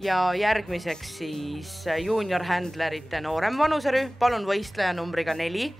ja järgmiseks siis juunior händlerite noorem vanuserühm, palun võistleja numbriga neli.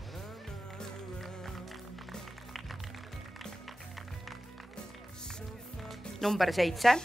number seitse.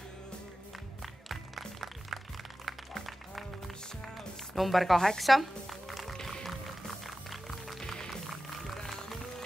number kaheksa.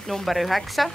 number üheksa.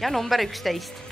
ja number üksteist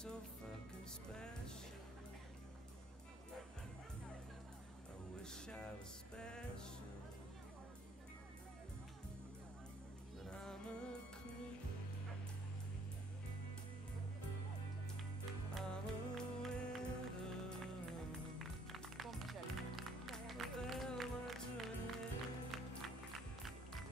so fucking special. I wish I was special.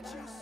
about you.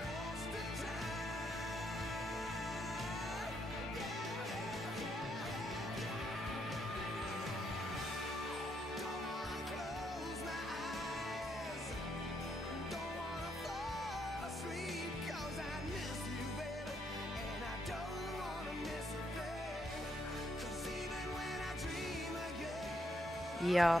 Ja,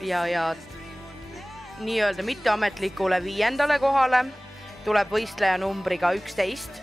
ja, ja nii-öelda mitteametlikule viiendale kohale tuleb võistleja numbriga üksteist.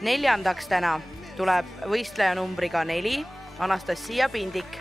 neljandaks täna tuleb võistleja numbriga neli, Anastasia Pindik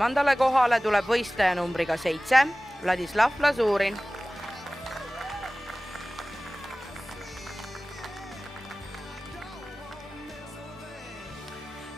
kolmandale kohale tuleb võistleja numbriga seitse, Vladislav Lazurin.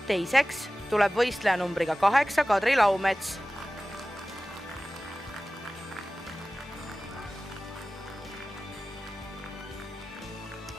teiseks tuleb võistleja numbriga kaheksa, Kadri Laumets.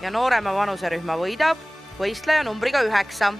ja noorema vanuserühma võidab võistleja numbriga üheksa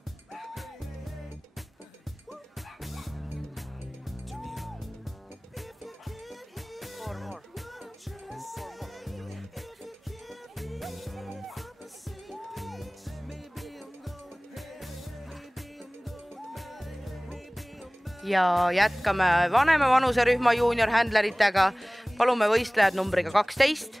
ja jätkame vanema vanuserühma juuniorhändleritega. palume võistlejad numbriga kaksteist.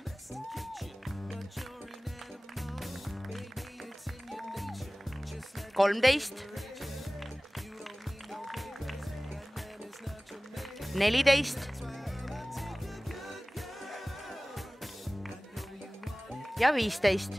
kolmteist. neliteist. ja viisteist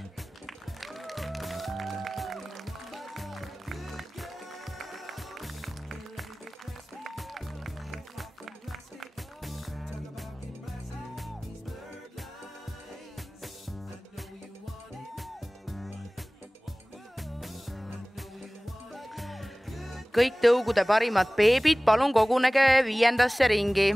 kõik tõugude parimad beebid, palun kogunege viiendasse ringi.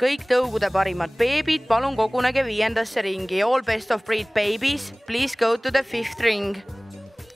kõik tõugude parimad beebid, palun kogunege viiendasse ringi. All best of breed babies, please go to the fifth ring.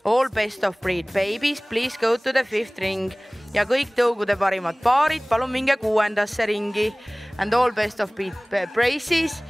All best of breed babies, please go to the fifth ring. ja kõik tõugude parimad paarid, palun minge kuuendasse ringi. And all best of breed braces,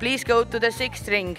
please go to the sixth ring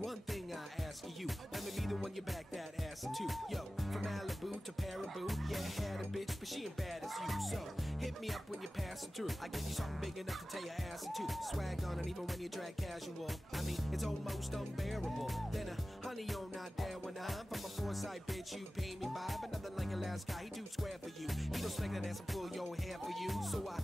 One thing I ask you. Let me be the one you back that ass to. Yo, from Malibu to Paribu, yeah, had a bitch, but she ain't bad as you. So, hit me up when you're passing through. I give you something big enough to tell your ass to. Swag on it even when you drag casual. I mean, it's almost unbearable. Then a honey, you're not there when I'm from a foresight, bitch. You pay me by, but nothing like a last guy. He too square for you. He don't smack that ass and pull your hair for you. So I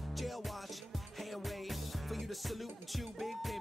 jail wash, hand wave for you to salute and chew big pimpin'.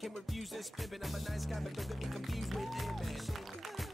Can refuse this pimpin'. I'm a nice guy, but don't get me confused with him, man.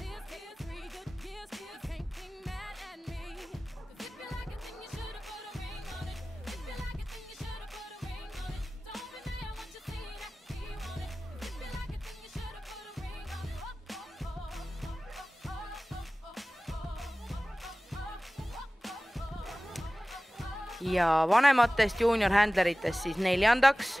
Ja vanematest juunior händleritest siis neljandaks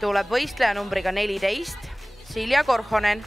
tuleb võistleja numbriga neliteist, Silja Korhonen.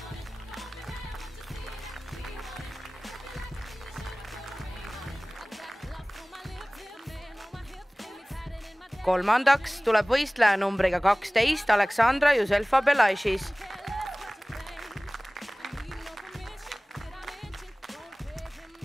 kolmandaks tuleb võistleja numbriga kaksteist, Aleksandra Juzelfa Belašis.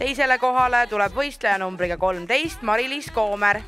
Teisele kohale tuleb võistleja numbriga kolmteist, Mari-Liis Koomer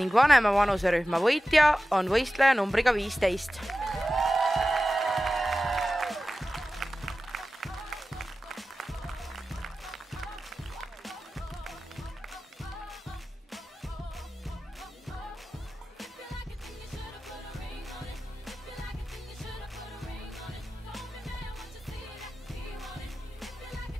ning vanema vanuserühma võitja on võistleja numbriga viisteist.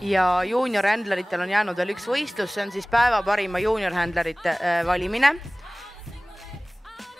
Ja juuniorhändleritel on jäänud veel üks võistlus, see on siis päeva parima juuniorhändlerite äh, valimine.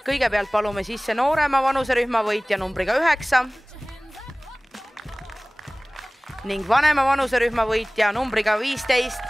kõigepealt palume sisse noorema vanuserühma võitja numbriga üheksa ning vanema vanuserühma võitja numbriga viisteist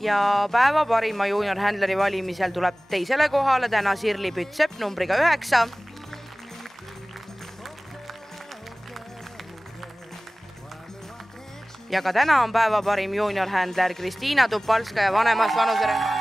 ja päeva parima juuniorhändleri valimisel tuleb teisele kohale täna Sirli Pütsepp numbriga üheksa. ja ka täna on päeva parim juuniorhändler Kristiina Tupalskaja vanemas vanuserühmas.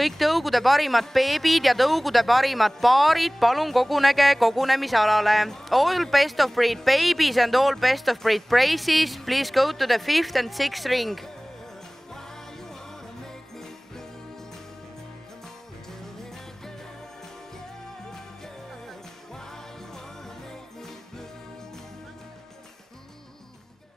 Kõik tõugude parimad beebid ja tõugude parimad paarid, palun kogunege kogunemisalale. All best of breed babies and all best of breed braces, please go to the fifth and sixth ring